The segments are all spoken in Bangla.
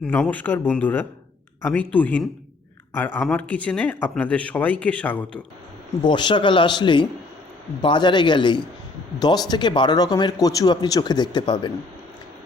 নমস্কার বন্ধুরা, আমি তুহিন আর আমার কিচেনে আপনাদের সবাইকে স্বাগত। বর্ষাকাল আসলেই বাজারে গেলেই দশ থেকে বারো রকমের কচু আপনি চোখে দেখতে পাবেন।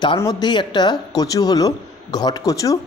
তার মধ্যেই একটা কচু হলো ঘট কচু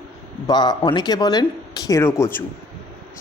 বা অনেকে বলেন খেরো কচু।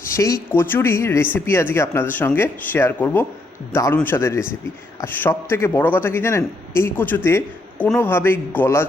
সেই কচুরই রেসিপি আজকে আপনাদের সঙ্গে শেয়ার করব। দারুণ স্বাদের রেসিপি আর সব থেকে বড়ো কথা কি জানেন? এই কচুতে কোনোভাবেই গলা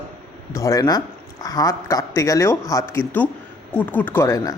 ধরে না। হাত কাটতে গেলেও হাত কিন্তু কুটকুট করে না।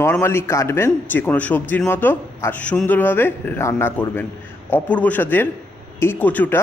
নর্মালি কাটবেন যে কোনো সবজির মতো আর সুন্দরভাবে রান্না করবেন। অপূর্ব স্বাদের এই কচুটা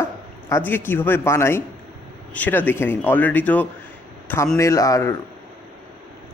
আজকে কীভাবে বানাই সেটা দেখে নিন। অলরেডি তো থামনেল আর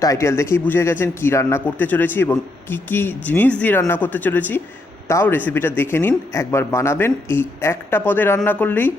টাইটেল দেখেই বুঝে গেছেন কি রান্না করতে চলেছি এবং কি কি জিনিস দিয়ে রান্না করতে চলেছি, তাও রেসিপিটা দেখে নিন। একবার বানাবেন, এই একটা পদে রান্না করলেই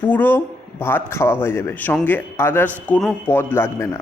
পুরো ভাত খাওয়া হয়ে যাবে। সঙ্গে আদার্স কোনো পদ লাগবে না।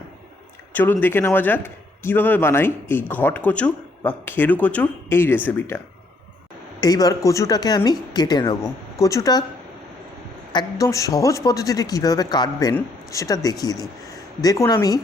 চলুন দেখে নেওয়া যাক, কীভাবে বানাই এই ঘট কচু বা খেরু কচুর এই রেসিপিটা এইবার কচুটাকে আমি কেটে নেব। কচুটা একদম সহজ পদ্ধতিতে কীভাবে কাটবেন সেটা দেখিয়ে দিই। দেখুন আমি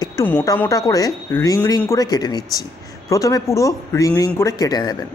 একটু মোটা মোটা করে রিং রিং করে কেটে নিচ্ছি। প্রথমে পুরো রিং রিং করে কেটে নেবেন।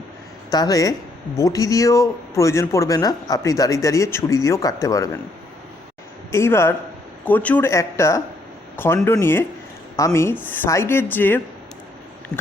তাহলে বটি দিয়েও প্রয়োজন পড়বে না, আপনি দাঁড়িয়ে দাঁড়িয়ে ছুরি দিয়েও কাটতে পারবেন। এইবার কচুর একটা খণ্ড নিয়ে আমি সাইডের যে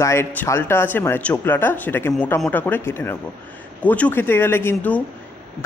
গায়ের ছালটা আছে মানে চোকলাটা, সেটাকে মোটা মোটা করে কেটে নেব। কচু খেতে গেলে কিন্তু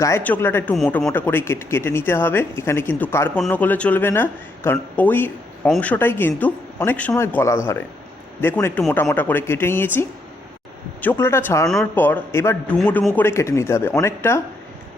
গায়ের চোকলাটা একটু মোটা মোটা করে কেটে কেটে নিতে হবে। এখানে কিন্তু কার্পণ্য করলে চলবে না, কারণ ওই অংশটাই কিন্তু অনেক সময় গলা ধরে। দেখুন, একটু মোটা মোটা করে কেটে নিয়েছি। চোকলাটা ছাড়ানোর পর এবার ডুমো ডুমো করে কেটে নিতে হবে। অনেকটা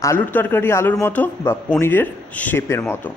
আলুর তরকারি আলুর মতো বা পনিরের শেপের মতো।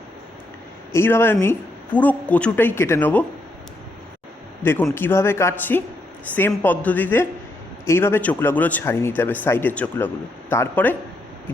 এইভাবে আমি পুরো কচুটাই কেটে নেব। দেখুন কীভাবে কাটছি। সেম পদ্ধতিতে এইভাবে চোকলাগুলো ছাড়িয়ে নিতে হবে, সাইডের চোকলাগুলো তারপরে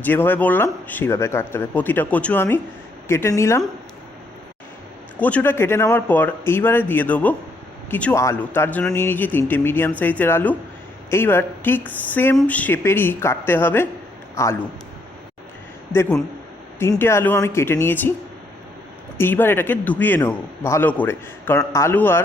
যেভাবে বললাম, সেইভাবে কাটতে হবে। প্রতিটা কচু আমি কেটে নিলাম। কচুটা কেটে নেওয়ার পর এইবারে দিয়ে দেবো কিছু আলু। তার জন্য নিয়ে নিয়েছি তিনটে মিডিয়াম সাইজের আলু। এইবার ঠিক সেম শেপেরই কাটতে হবে আলু। দেখুন, তিনটে আলু আমি কেটে নিয়েছি। এইবার এটাকে ধুয়ে নেব ভালো করে। কারণ আলু আর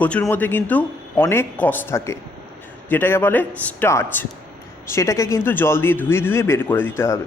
কচুর মধ্যে কিন্তু অনেক কষ থাকে, যেটাকে বলে স্টার্চ। সেটাকে কিন্তু জল দিয়ে ধুয়ে ধুয়ে বের করে দিতে হবে।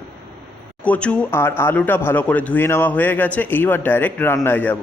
কচু আর আলুটা ভালো করে ধুয়ে নেওয়া হয়ে গেছে, এইবার ডাইরেক্ট রান্নায় যাব।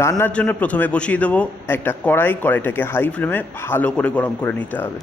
রান্নার জন্য প্রথমে বসিয়ে দেবো একটা কড়াই, কড়াইটাকে হাই ফ্লেমে ভালো করে গরম করে নিতে হবে।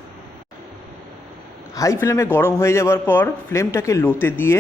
হাই ফ্লেমে গরম হয়ে যাওয়ার পর, ফ্লেমটাকে লোতে দিয়ে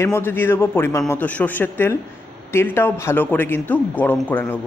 এর মধ্যে দিয়ে দেবো পরিমাণ মতো সর্ষের তেল। তেলটাও ভালো করে কিন্তু গরম করে নেব।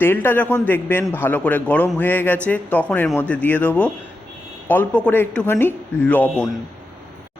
তেলটা যখন দেখবেন ভালো করে গরম হয়ে গেছে, তখন এর মধ্যে দিয়ে দেবো অল্প করে একটুখানি লবণ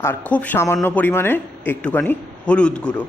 আর খুব সামান্য পরিমাণে একটুখানি হলুদ গুঁড়ো।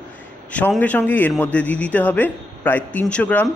সঙ্গে সঙ্গে এর মধ্যে দিয়ে দিতে হবে প্রায় তিনশো গ্রাম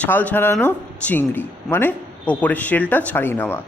ছাল ছাড়ানো চিংড়ি মানে ওপরের শেলটা ছাড়িয়ে নেওয়া।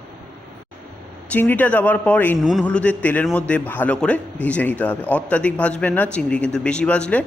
চিংড়িটা দেওয়ার পর এই নুন হলুদের তেলের মধ্যে ভালো করে ভেজে নিতে হবে। অত্যাধিক ভাজবেন না, চিংড়ি কিন্তু বেশি ভাজলে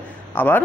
আবার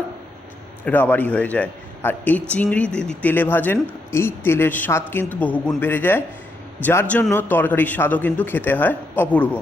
রাবারি হয়ে যায়। আর এই চিংড়ি যদি তেলে ভাজেন, এই তেলের স্বাদ কিন্তু বহুগুণ বেড়ে যায়, যার জন্য তরকারির স্বাদও কিন্তু খেতে হয় অপূর্ব।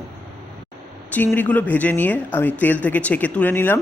চিংড়িগুলো ভেজে নিয়ে আমি তেল থেকে ছেঁকে তুলে নিলাম।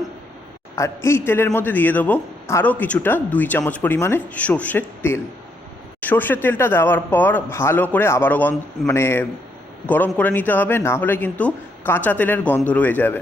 আর এই তেলের মধ্যে দিয়ে দেবো আরও কিছুটা দুই চামচ পরিমাণে সর্ষের তেল। সর্ষের তেলটা দেওয়ার পর ভালো করে আবারও মানে গরম করে নিতে হবে, না হলে কিন্তু কাঁচা তেলের গন্ধ রয়ে যাবে।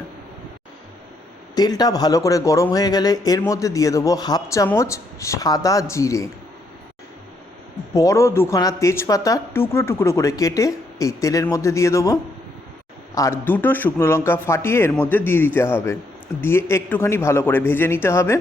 তেলটা ভালো করে গরম হয়ে গেলে এর মধ্যে দিয়ে দেবো হাফ চামচ সাদা জিরে। বড় দুখানা তেজপাতা টুকরো টুকরো করে কেটে এই তেলের মধ্যে দিয়ে দেবো। আর দুটো শুকনো লঙ্কা ফাটিয়ে এর মধ্যে দিয়ে দিতে হবে। দিয়ে একটুখানি ভালো করে ভেজে নিতে হবে।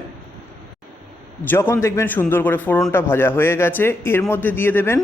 যখন দেখবেন সুন্দর করে ফোড়নটা ভাজা হয়ে গেছে, এর মধ্যে দিয়ে দেবেন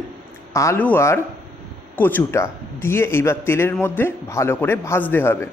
আলু আর কচুটা দিয়ে এইবার তেলের মধ্যে ভালো করে ভাজতে হবে।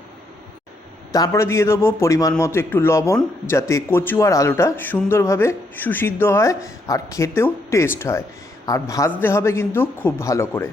তারপরে দিয়ে দেবো পরিমাণ মতো একটু লবণ, যাতে কচু আর আলুটা সুন্দরভাবে সুসিদ্ধ হয় আর খেতেও টেস্ট হয়। আর ভাজতে হবে কিন্তু খুব ভালো করে।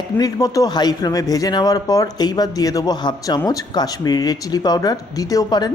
এক মিনিট মতো হাই ফ্লেমে ভেজে নেওয়ার পর এইবার দিয়ে দেবো হাফ চামচ কাশ্মীরি রেড চিলি পাউডার। দিতেও পারেন,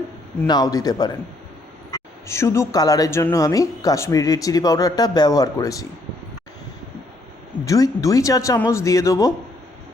নাও দিতে পারেন। শুধু কালারের জন্য আমি কাশ্মীরি রেড চিলি পাউডারটা ব্যবহার করেছি। দুই দুই চার চামচ দিয়ে দেবো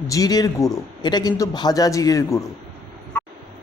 জিরের গুঁড়ো। এটা কিন্তু ভাজা জিরের গুঁড়ো।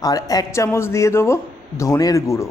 আর এক চামচ দিয়ে দেবো ধনের গুঁড়ো।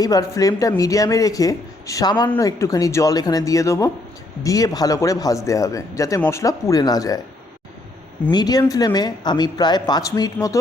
এইবার ফ্লেমটা মিডিয়ামে রেখে সামান্য একটুখানি জল এখানে দিয়ে দেবো। দিয়ে ভালো করে ভাজতে হবে, যাতে মশলা পুড়ে না যায়। মিডিয়াম ফ্লেমে আমি প্রায় পাঁচ মিনিট মতো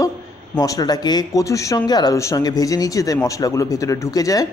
মশলাটাকে কচুর সঙ্গে আর আলুর সঙ্গে ভেজে নিচ্ছি তাই মশলাগুলো ভেতরে ঢুকে যায়।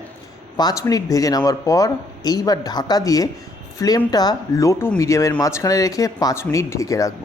পাঁচ মিনিট ভেজে নেওয়ার পর এইবার ঢাকা দিয়ে ফ্লেমটা লো টু মিডিয়ামের মাঝখানে রেখে পাঁচ মিনিট ঢেকে রাখব।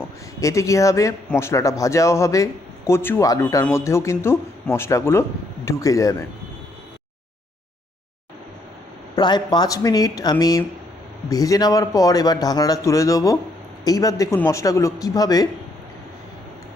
এতে কী হবে? মশলাটা ভাজাও হবে। কচু আলুটার মধ্যেও কিন্তু মশলাগুলো ঢুকে যাবে। প্রায় পাঁচ মিনিট আমি ভেজে নেওয়ার পর এবার ঢাকনাটা তুলে দেবো। এইবার দেখুন মশলাগুলো কীভাবে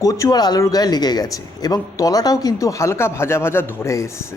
কচু আর আলুর গায়ে লেগে গেছে এবং তলাটাও কিন্তু হালকা ভাজা ভাজা ধরে এসছে।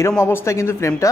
এরম অবস্থায় কিন্তু ফ্লেমটা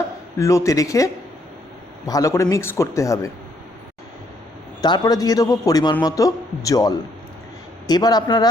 লোতে রেখে ভালো করে মিক্স করতে হবে। তারপরে দিয়ে দেবো পরিমাণ মতো জল। এবার আপনারা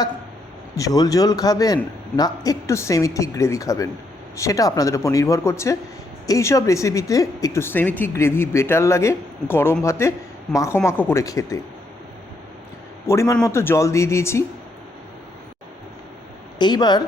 ঝোল ঝোল খাবেন না একটু সেমিথিক গ্রেভি খাবেন, সেটা আপনাদের উপর নির্ভর করছে। এই সব রেসিপিতে একটু সেমিথিক গ্রেভি বেটার লাগে গরম ভাতে মাখো মাখো করে খেতে। পরিমাণ মতো জল দিয়ে দিয়েছি। এইবার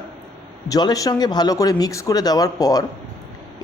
জলের সঙ্গে ভালো করে মিক্স করে দেওয়ার পর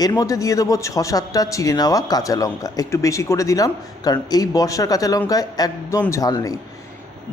এর মধ্যে দিয়ে দেবো ছ সাতটা চিড়ে নেওয়া কাঁচা লঙ্কা। একটু বেশি করে দিলাম, কারণ এই বর্ষার কাঁচা লঙ্কায় একদম ঝাল নেই।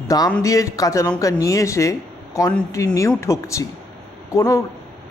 দাম দিয়ে কাঁচা লঙ্কা নিয়ে এসে কন্টিনিউ ঠকছি। কোনো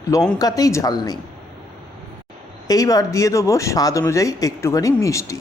লঙ্কাতেই ঝাল নেই। এইবার দিয়ে দেবো স্বাদ অনুযায়ী একটুখানি মিষ্টি।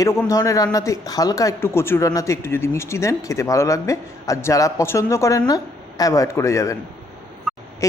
এরকম ধরনের রান্নাতে হালকা একটু কচুর রান্নাতে একটু যদি মিষ্টি দেন, খেতে ভালো লাগবে। আর যারা পছন্দ করেন না অ্যাভয়েড করে যাবেন।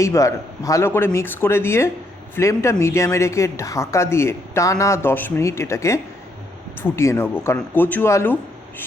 এইবার ভালো করে মিক্স করে দিয়ে ফ্লেমটা মিডিয়ামে রেখে ঢাকা দিয়ে টানা দশ মিনিট এটাকে ফুটিয়ে নেব। কারণ কচু আলু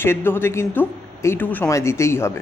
সেদ্ধ হতে কিন্তু এইটুকু সময় দিতেই হবে।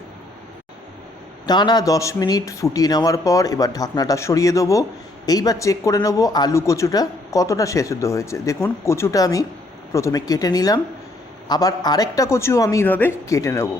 টানা দশ মিনিট ফুটিয়ে নেওয়ার পর এবার ঢাকনাটা সরিয়ে দেবো। এইবার চেক করে নেব আলু কচুটা কতটা সেদ্ধ হয়েছে। দেখুন, কচুটা আমি প্রথমে কেটে নিলাম। আবার আরেকটা কচু আমি এইভাবে কেটে নেব।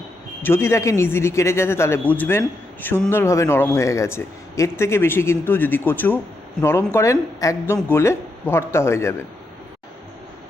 যদি দেখেন ইজিলি কেটে যাচ্ছে তাহলে বুঝবেন সুন্দরভাবে নরম হয়ে গেছে। এর থেকে বেশি কিন্তু যদি কচু নরম করেন, একদম গলে ভর্তা হয়ে যাবে।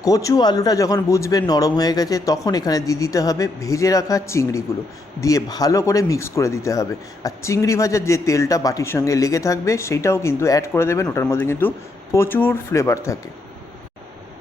কচু আলুটা যখন বুঝবেন নরম হয়ে গেছে, তখন এখানে দিয়ে দিতে হবে ভেজে রাখা চিংড়িগুলো। দিয়ে ভালো করে মিক্স করে দিতে হবে। আর চিংড়ি ভাজার যে তেলটা বাটির সঙ্গে লেগে থাকবে সেইটাও কিন্তু অ্যাড করে দেবেন। ওটার মধ্যে কিন্তু প্রচুর ফ্লেভার থাকে।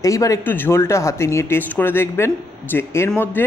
এইবার একটু ঝোলটা হাতে নিয়ে টেস্ট করে দেখবেন যে এর মধ্যে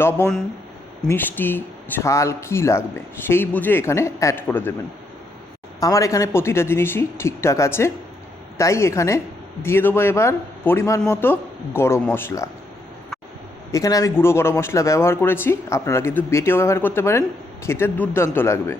লবণ, মিষ্টি, ঝাল কী লাগবে, সেই বুঝে এখানে অ্যাড করে দেবেন। আমার এখানে প্রতিটা জিনিসই ঠিকঠাক আছে, তাই এখানে দিয়ে দেবো এবার পরিমাণ মতো গরম মশলা। এখানে আমি গুঁড়ো গরম মশলা ব্যবহার করেছি, আপনারা কিন্তু বেটেও ব্যবহার করতে পারেন, খেতে দুর্দান্ত লাগবে।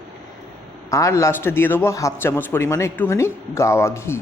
আর লাস্টে দিয়ে দেবো হাফ চামচ পরিমাণে একটুখানি গাওয়া ঘি,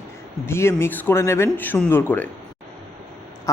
দিয়ে মিক্স করে নেবেন সুন্দর করে।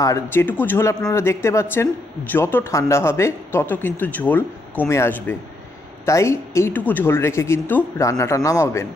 আর যেটুকু ঝোল আপনারা দেখতে পাচ্ছেন, যত ঠান্ডা হবে, তত কিন্তু ঝোল কমে আসবে। তাই এইটুকু ঝোল রেখে কিন্তু রান্নাটা নামাবেন।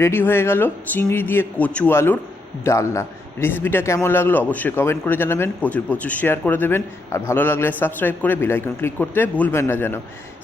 রেডি হয়ে গেল চিংড়ি দিয়ে কচু আলুর ডালনা। রেসিপিটা কেমন লাগল অবশ্যই কমেন্ট করে জানাবেন, প্রচুর প্রচুর শেয়ার করে দেবেন, আর ভালো লাগলে সাবস্ক্রাইব করে বেলাইকন ক্লিক করতে ভুলবেন না যেন।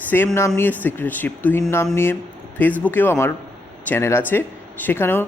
সেম নাম নিয়ে সিক্রেটশিপ তুহিন নাম নিয়ে ফেসবুকেও আমার চ্যানেল আছে, সেখানেও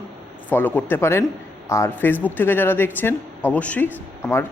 ফলো করতে পারেন। আর ফেসবুক থেকে যারা দেখছেন, অবশ্যই আমার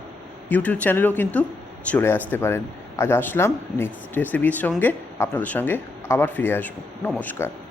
ইউটিউব চ্যানেলেও কিন্তু চলে আসতে পারেন। আজ আসলাম নেক্সট রেসিপির সঙ্গে, আপনাদের সঙ্গে আবার ফিরে আসব। নমস্কার।